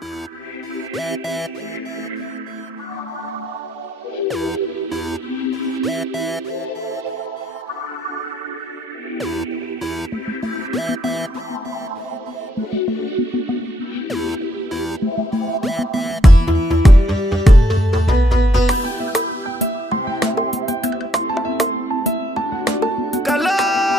Kalau macam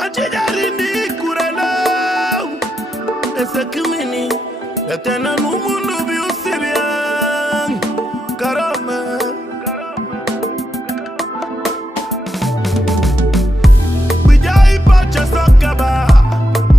machidari ni esok mini. Eterna no mundo viu se bien. Caramba. Cuidai pacha só acaba.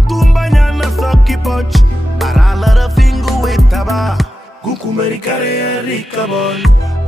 Tumbanyana só que poch. da fingo e taba. Gukumeri e rica boy.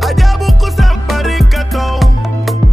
Ajabu kusam parikato.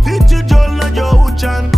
Fichu jolna jo uchan.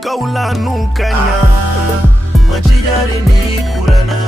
kaulanunkanya ah, manchillari ni kurana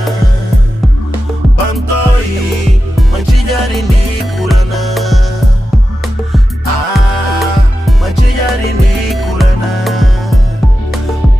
bantoi, manchillari ni kurana ah, manchillari ni kurana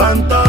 bantoyi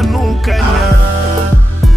vanukanya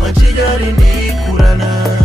vachigari ndeikurana ah,